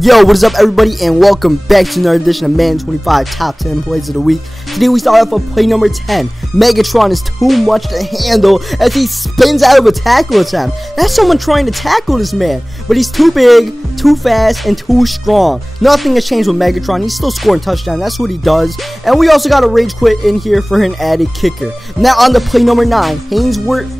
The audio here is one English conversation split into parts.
Yo, what is up everybody and welcome back to another edition of Madden 25 Top 10 Plays of the Week. Today we start off with play number 10. Megatron is too much to handle as he spins out of a tackle attempt. That's someone trying to tackle this man, but he's too big, too fast, and too strong. Nothing has changed with Megatron. He's still scoring touchdowns. That's what he does. And we also got a rage quit in here for an added kicker. Now on the play number 9, Haynesworth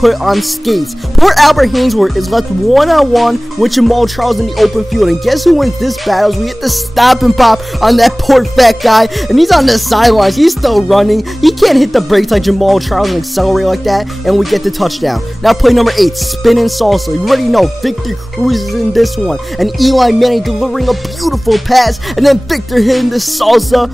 put on skates. Poor Albert Haynesworth is left one-on-one -on -one with Jamaal Charles in the open field. And guess who wins this battle? We hit the stop and pop on that poor fat guy. And he's on the sidelines. He's still running. He can't hit the brakes like Jamaal Charles and accelerate like that. And we get the touchdown. Now play number 8, spinning salsa. You already know Victor Cruz is in this one. And Eli Manning delivering a beautiful pass. And then Victor hitting the salsa,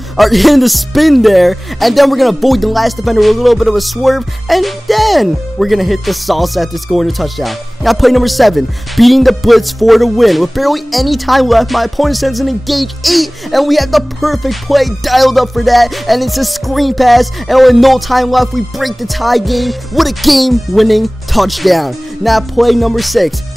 or hitting the spin there. And then we're going to avoid the last defender with a little bit of a swerve. And then we're going to hit hit the salsa after scoring a touchdown. Now play number 7, beating the blitz for the win. With barely any time left, my opponent sends an engage 8, and we have the perfect play dialed up for that, and it's a screen pass, and with no time left, we break the tie game with a game-winning touchdown. Now play number 6,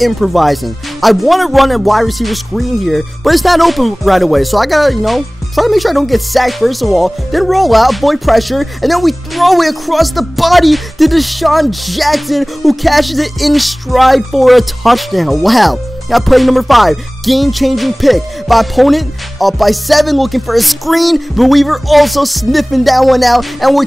improvising. I want to run a wide receiver screen here, but it's not open right away, so I gotta, you know, Try to make sure I don't get sacked first of all. Then roll out, avoid pressure, and then we throw it across the body to DeSean Jackson, who cashes it in stride for a touchdown. Wow. Now play number five, game-changing pick. My opponent up by seven, looking for a screen, but we were also sniffing that one out, and we're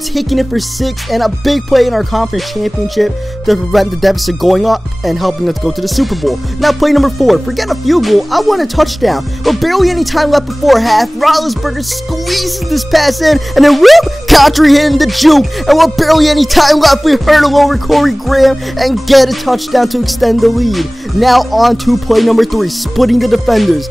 taking it for six, and a big play in our conference championship to prevent the deficit going up and helping us go to the Super Bowl. Now play number four, forget a field goal, I want a touchdown. With barely any time left before half, Roethlisberger squeezes this pass in, and then whoop, Country hitting the juke, and with barely any time left, we hurdle over Corey Graham and get a touchdown to extend the lead. Now on to play number three, splitting the defenders.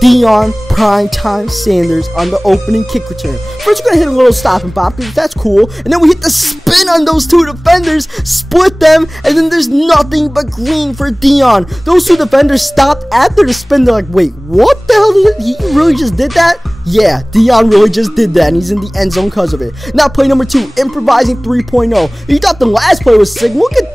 Deion Primetime Sanders on the opening kick return. First, we're to hit a little stop and pop because that's cool. And then we hit the spin on those two defenders, split them, and then there's nothing but green for Deion. Those two defenders stopped after the spin. They're like, wait, what the hell did he really just did that? Yeah, Deion really just did that, and he's in the end zone because of it. Now, play number two, improvising 3.0. You thought the last play was sick. Look at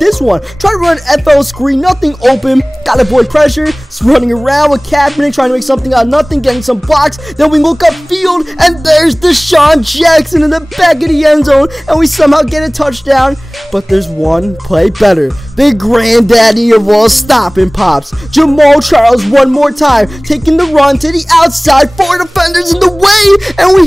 this one. Try to run FL screen, nothing open. Got to avoid pressure. It's running around with Kaepernick, trying to make something out of nothing, getting some blocks. Then we look up field, and there's DeSean Jackson in the back of the end zone, and we somehow get a touchdown. But there's one play better. The granddaddy of all stopping pops. Jamaal Charles one more time, taking the run to the outside. Four defenders in the way, and we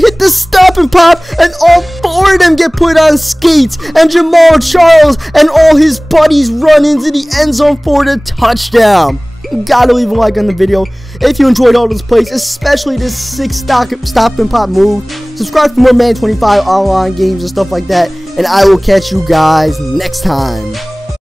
hit the stop and pop, and all four of them get put on skates. And Jamaal Charles and all his buddies run into the end zone for the touchdown. Gotta leave a like on the video if you enjoyed all those plays, especially this six stock stop and pop move. Subscribe for more Madden 25 online games and stuff like that, and I will catch you guys next time.